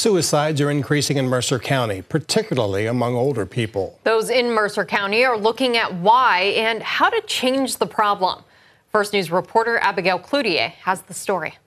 Suicides are increasing in Mercer County, particularly among older people. Those in Mercer County are looking at why and how to change the problem. First News reporter Abigail Cloutier has the story.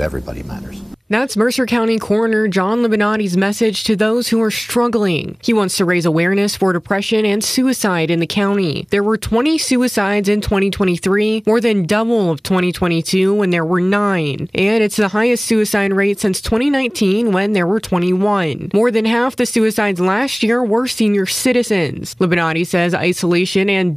Everybody matters. That's Mercer County Coroner John Libonati's message to those who are struggling. He wants to raise awareness for depression and suicide in the county. There were 20 suicides in 2023, more than double of 2022 when there were nine. And it's the highest suicide rate since 2019 when there were 21. More than half the suicides last year were senior citizens. Libinati says isolation and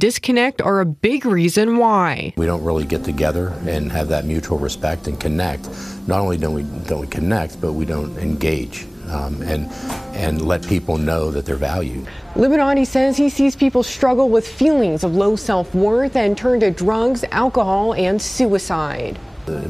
disconnect are a big reason why. We don't really get together and have that mutual respect and connect. Not only don't we don't we connect, but we don't engage um, and and let people know that they're valued. Libonati says he sees people struggle with feelings of low self worth and turn to drugs, alcohol, and suicide.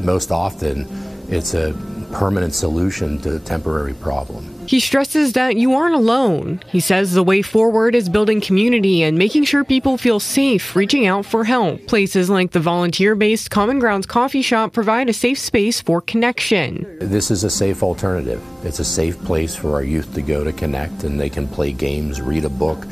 Most often, it's a permanent solution to a temporary problem. He stresses that you aren't alone. He says the way forward is building community and making sure people feel safe reaching out for help. Places like the volunteer based Common Grounds coffee shop provide a safe space for connection. This is a safe alternative. It's a safe place for our youth to go to connect and they can play games, read a book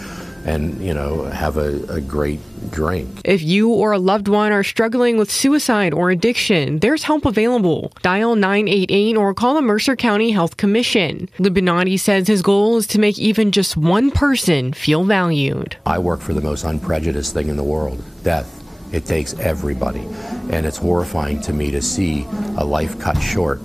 and you know have a, a, great drink. If you or a loved one are struggling with suicide or addiction, there's help available. Dial 988 or call the Mercer County Health Commission. Libonati says his goal is to make even just one person feel valued. I work for the most unprejudiced thing in the world, death. It takes everybody. And it's horrifying to me to see a life cut short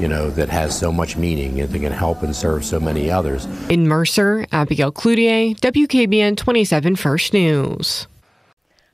you know, that has so much meaning and that can help and serve so many others. In Mercer, Abigail Cloutier, WKBN 27 First News.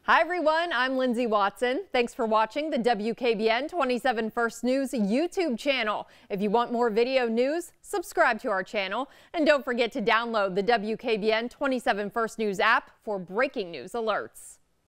Hi everyone, I'm Lindsay Watson. Thanks for watching the WKBN 27 First News YouTube channel. If you want more video news, subscribe to our channel and don't forget to download the WKBN 27 First News app for breaking news alerts.